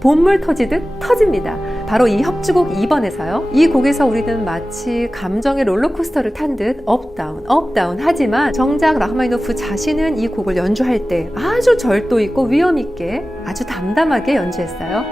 본물 터지듯 터집니다. 바로 이 협주곡 2번에서요. 이 곡에서 우리는 마치 감정의 롤러코스터를 탄 듯 업다운, 업다운 하지만 정작 라흐마니노프 자신은 이 곡을 연주할 때 아주 절도 있고 위험 있게 아주 담담하게 연주했어요.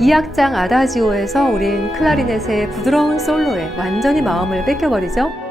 이 악장 아다지오에서 우린 클라리넷의 부드러운 솔로에 완전히 마음을 뺏겨버리죠.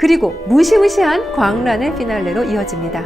그리고 무시무시한 광란의 피날레로 이어집니다.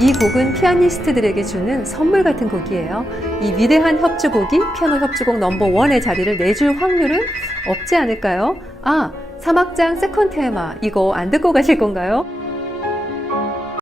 이 곡은 피아니스트들에게 주는 선물 같은 곡이에요. 이 위대한 협주곡이 피아노 협주곡 넘버 원의 자리를 내줄 확률은 없지 않을까요? 아, 사막장 세컨 테마 이거 안 듣고 가실 건가요?